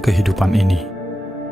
Kehidupan ini,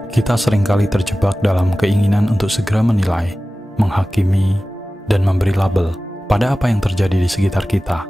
kita sering kali terjebak dalam keinginan untuk segera menilai, menghakimi, dan memberi label pada apa yang terjadi di sekitar kita.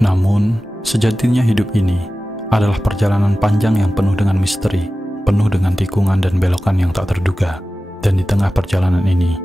Namun, sejatinya hidup ini adalah perjalanan panjang yang penuh dengan misteri, penuh dengan tikungan dan belokan yang tak terduga. Dan di tengah perjalanan ini,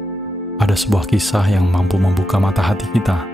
ada sebuah kisah yang mampu membuka mata hati kita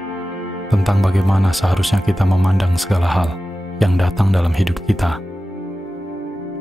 tentang bagaimana seharusnya kita memandang segala hal yang datang dalam hidup kita.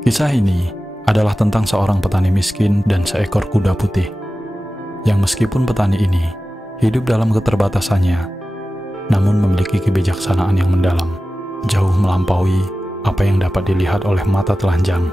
Kisah ini adalah tentang seorang petani miskin dan seekor kuda putih, yang meskipun petani ini hidup dalam keterbatasannya, namun memiliki kebijaksanaan yang mendalam, jauh melampaui apa yang dapat dilihat oleh mata telanjang.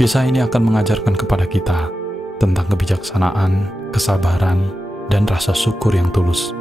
Kisah ini akan mengajarkan kepada kita tentang kebijaksanaan, kesabaran, dan rasa syukur yang tulus.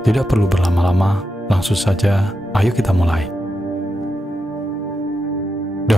Tidak perlu berlama-lama, langsung saja ayo kita mulai.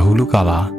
Dahulu kala,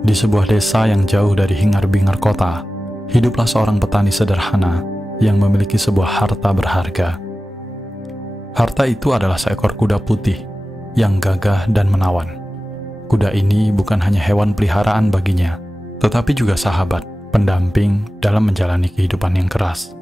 di sebuah desa yang jauh dari hingar-bingar kota, hiduplah seorang petani sederhana yang memiliki sebuah harta berharga. Harta itu adalah seekor kuda putih yang gagah dan menawan. Kuda ini bukan hanya hewan peliharaan baginya, tetapi juga sahabat, pendamping dalam menjalani kehidupan yang keras.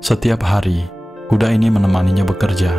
Setiap hari, kuda ini menemaninya bekerja,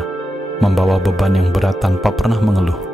membawa beban yang berat tanpa pernah mengeluh.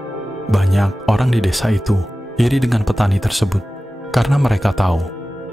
Banyak orang di desa itu iri dengan petani tersebut karena mereka tahu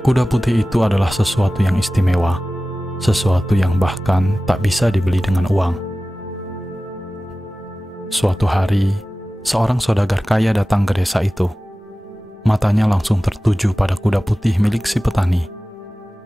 kuda putih itu adalah sesuatu yang istimewa, sesuatu yang bahkan tak bisa dibeli dengan uang. Suatu hari, seorang saudagar kaya datang ke desa itu. Matanya langsung tertuju pada kuda putih milik si petani.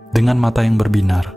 Dengan mata yang berbinar,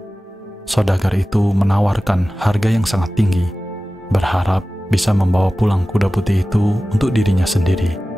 saudagar itu menawarkan harga yang sangat tinggi, berharap bisa membawa pulang kuda putih itu untuk dirinya sendiri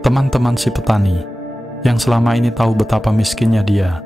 teman-teman si petani yang selama ini tahu betapa miskinnya dia,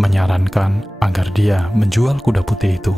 menyarankan agar dia menjual kuda putih itu.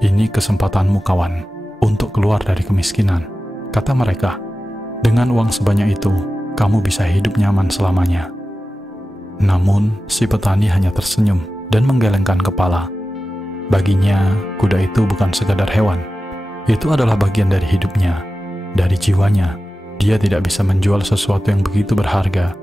Ini kesempatanmu kawan, untuk keluar dari kemiskinan. Kata mereka, dengan uang sebanyak itu, kamu bisa hidup nyaman selamanya. Namun, si petani hanya tersenyum dan menggelengkan kepala. Baginya, kuda itu bukan sekadar hewan. Itu adalah bagian dari hidupnya, dari jiwanya, dia tidak bisa menjual sesuatu yang begitu berharga,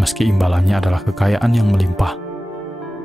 meski imbalannya adalah kekayaan yang melimpah.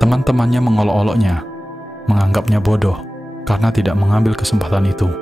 Teman-temannya mengolok-oloknya, menganggapnya bodoh karena tidak mengambil kesempatan itu.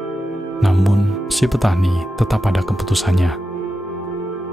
Namun, si petani tetap pada keputusannya.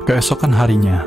Keesokan harinya,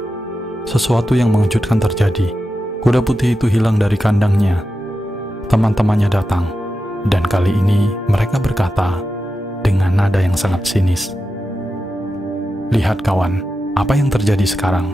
sesuatu yang mengejutkan terjadi. Kuda putih itu hilang dari kandangnya. Teman-temannya datang, dan kali ini mereka berkata dengan nada yang sangat sinis. Lihat kawan, apa yang terjadi sekarang?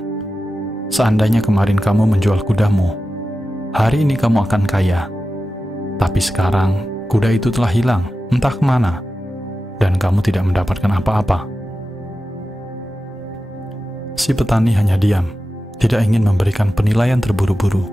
Seandainya kemarin kamu menjual kudamu, hari ini kamu akan kaya. Tapi sekarang, kuda itu telah hilang, entah ke mana, dan kamu tidak mendapatkan apa-apa. Si petani hanya diam, tidak ingin memberikan penilaian terburu-buru.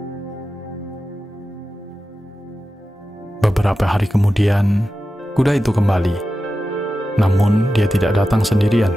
Beberapa hari kemudian, kuda itu kembali. Namun, dia tidak datang sendirian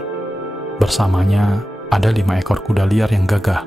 Bersamanya ada lima ekor kuda liar yang gagah.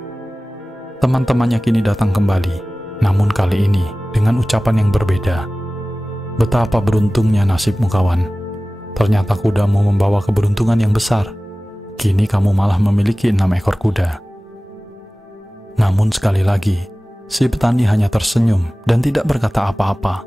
Teman-temannya kini datang kembali, namun kali ini dengan ucapan yang berbeda. Betapa beruntungnya nasibmu kawan. Ternyata kudamu membawa keberuntungan yang besar. Kini kamu malah memiliki enam ekor kuda. Namun sekali lagi, si petani hanya tersenyum dan tidak berkata apa-apa.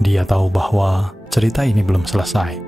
Dia tahu bahwa cerita ini belum selesai.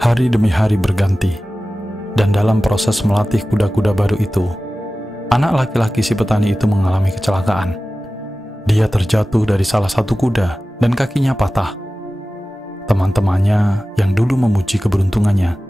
Hari demi hari berganti, dan dalam proses melatih kuda-kuda baru itu, anak laki-laki si petani itu mengalami kecelakaan. Dia terjatuh dari salah satu kuda dan kakinya patah. Teman-temannya yang dulu memuji keberuntungannya,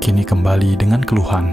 kini kembali dengan keluhan.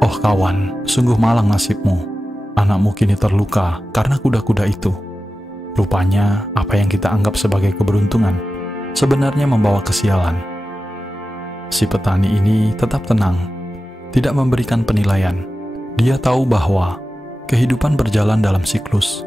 Oh kawan, sungguh malang nasibmu. Anakmu kini terluka karena kuda-kuda itu. Rupanya apa yang kita anggap sebagai keberuntungan sebenarnya membawa kesialan. Si petani ini tetap tenang tidak memberikan penilaian. Dia tahu bahwa kehidupan berjalan dalam siklus,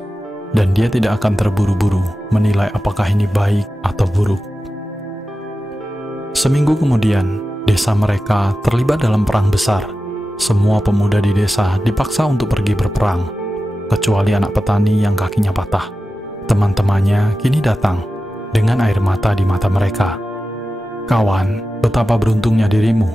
dan dia tidak akan terburu-buru menilai apakah ini baik atau buruk. Seminggu kemudian, desa mereka terlibat dalam perang besar. Semua pemuda di desa dipaksa untuk pergi berperang, kecuali anak petani yang kakinya patah. Teman-temannya kini datang dengan air mata di mata mereka. Kawan, betapa beruntungnya dirimu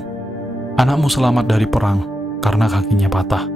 Anakmu selamat dari perang, karena kakinya patah.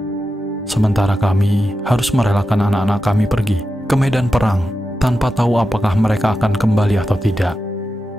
Sementara kami harus merelakan anak-anak kami pergi ke medan perang tanpa tahu apakah mereka akan kembali atau tidak.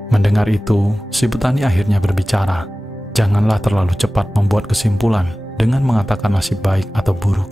Mendengar itu, si petani akhirnya berbicara, "Janganlah terlalu cepat membuat kesimpulan dengan mengatakan nasib baik atau buruk."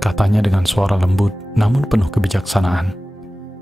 Katanya dengan suara lembut namun penuh kebijaksanaan.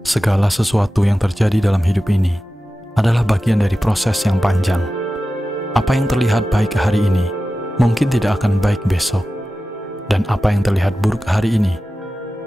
Segala sesuatu yang terjadi dalam hidup ini adalah bagian dari proses yang panjang. Apa yang terlihat baik hari ini mungkin tidak akan baik besok, dan apa yang terlihat buruk hari ini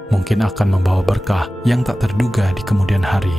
mungkin akan membawa berkah yang tak terduga di kemudian hari.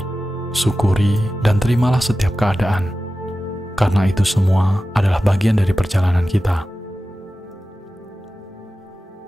Syukuri dan terimalah setiap keadaan, karena itu semua adalah bagian dari perjalanan kita.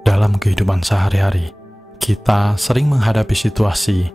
Dalam kehidupan sehari-hari, kita sering menghadapi situasi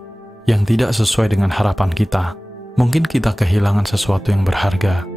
yang tidak sesuai dengan harapan kita Mungkin kita kehilangan sesuatu yang berharga,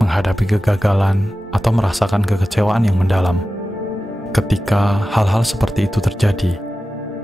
menghadapi kegagalan, atau merasakan kekecewaan yang mendalam. Ketika hal-hal seperti itu terjadi,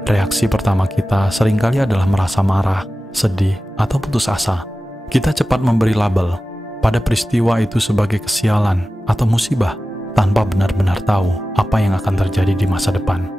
reaksi pertama kita sering kali adalah merasa marah, sedih, atau putus asa. Kita cepat memberi label pada peristiwa itu sebagai kesialan atau musibah tanpa benar-benar tahu apa yang akan terjadi di masa depan.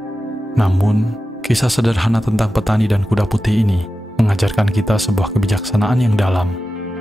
Namun, kisah sederhana tentang petani dan kuda putih ini mengajarkan kita sebuah kebijaksanaan yang dalam,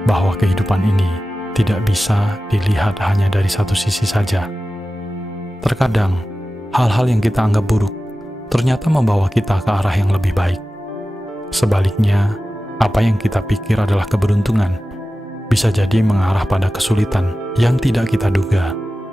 bahwa kehidupan ini tidak bisa dilihat hanya dari satu sisi saja. Terkadang, hal-hal yang kita anggap buruk ternyata membawa kita ke arah yang lebih baik. Sebaliknya, apa yang kita pikir adalah keberuntungan bisa jadi mengarah pada kesulitan yang tidak kita duga.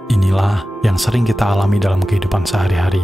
Inilah yang sering kita alami dalam kehidupan sehari-hari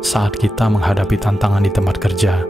saat kita menghadapi tantangan di tempat kerja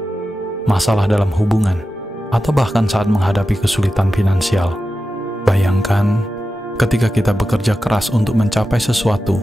masalah dalam hubungan, atau bahkan saat menghadapi kesulitan finansial. Bayangkan ketika kita bekerja keras untuk mencapai sesuatu,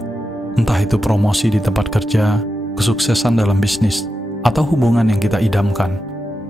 entah itu promosi di tempat kerja, kesuksesan dalam bisnis, atau hubungan yang kita idamkan,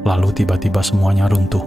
lalu tiba-tiba semuanya runtuh.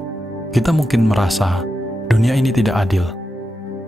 Kita mungkin merasa dunia ini tidak adil,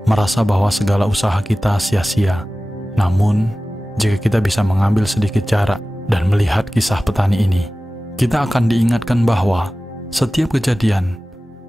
merasa bahwa segala usaha kita sia-sia. Namun, jika kita bisa mengambil sedikit jarak dan melihat kisah petani ini, kita akan diingatkan bahwa setiap kejadian,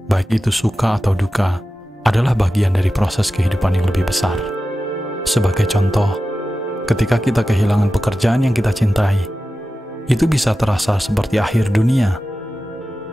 baik itu suka atau duka, adalah bagian dari proses kehidupan yang lebih besar. Sebagai contoh, ketika kita kehilangan pekerjaan yang kita cintai, itu bisa terasa seperti akhir dunia.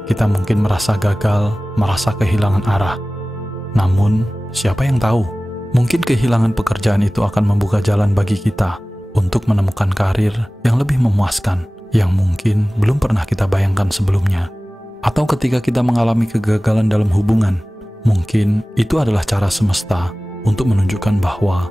Kita mungkin merasa gagal, merasa kehilangan arah. Namun, siapa yang tahu? Mungkin kehilangan pekerjaan itu akan membuka jalan bagi kita untuk menemukan karir yang lebih memuaskan yang mungkin belum pernah kita bayangkan sebelumnya. Atau ketika kita mengalami kegagalan dalam hubungan, mungkin itu adalah cara semesta untuk menunjukkan bahwa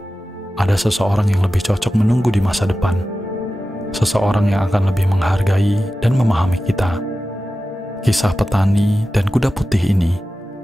ada seseorang yang lebih cocok menunggu di masa depan. Seseorang yang akan lebih menghargai dan memahami kita. Kisah petani dan kuda putih ini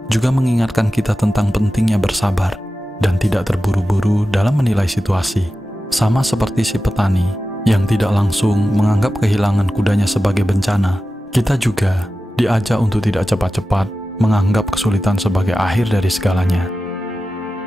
juga mengingatkan kita tentang pentingnya bersabar dan tidak terburu-buru dalam menilai situasi. Sama seperti si petani yang tidak langsung menganggap kehilangan kudanya sebagai bencana, kita juga diajak untuk tidak cepat-cepat menganggap kesulitan sebagai akhir dari segalanya.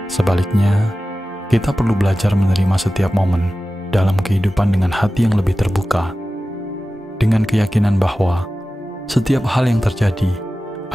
Sebaliknya, kita perlu belajar menerima setiap momen dalam kehidupan dengan hati yang lebih terbuka, dengan keyakinan bahwa setiap hal yang terjadi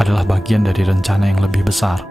adalah bagian dari rencana yang lebih besar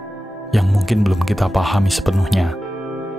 yang mungkin belum kita pahami sepenuhnya.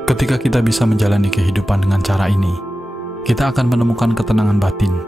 Ketika kita bisa menjalani kehidupan dengan cara ini, kita akan menemukan ketenangan batin.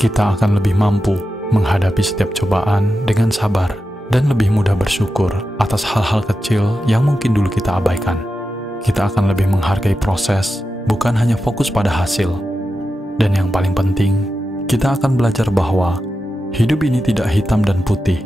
Kita akan lebih mampu menghadapi setiap cobaan dengan sabar dan lebih mudah bersyukur atas hal-hal kecil yang mungkin dulu kita abaikan. Kita akan lebih menghargai proses, bukan hanya fokus pada hasil. Dan yang paling penting, kita akan belajar bahwa hidup ini tidak hitam dan putih,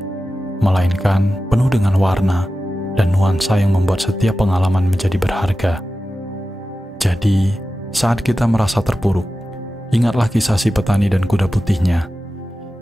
melainkan penuh dengan warna dan nuansa yang membuat setiap pengalaman menjadi berharga. Jadi, saat kita merasa terpuruk, ingatlah kisah si petani dan kuda putihnya.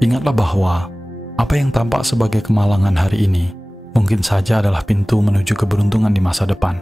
Ingatlah bahwa apa yang tampak sebagai kemalangan hari ini mungkin saja adalah pintu menuju keberuntungan di masa depan.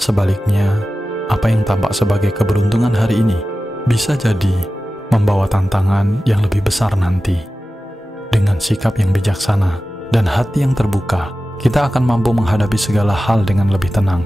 Sebaliknya, apa yang tampak sebagai keberuntungan hari ini bisa jadi membawa tantangan yang lebih besar nanti. Dengan sikap yang bijaksana dan hati yang terbuka, kita akan mampu menghadapi segala hal dengan lebih tenang,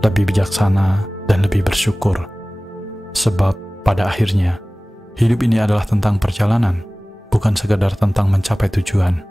lebih bijaksana, dan lebih bersyukur. Sebab pada akhirnya, hidup ini adalah tentang perjalanan, bukan sekadar tentang mencapai tujuan.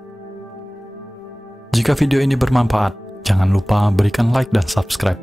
Jika video ini bermanfaat, jangan lupa berikan like dan subscribe.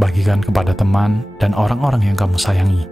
Bagikan kepada teman dan orang-orang yang kamu sayangi.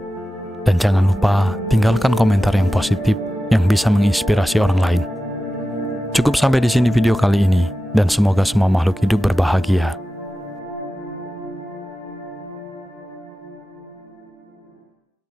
Dan jangan lupa tinggalkan komentar yang positif yang bisa menginspirasi orang lain. Cukup sampai di sini video kali ini, dan semoga semua makhluk hidup berbahagia.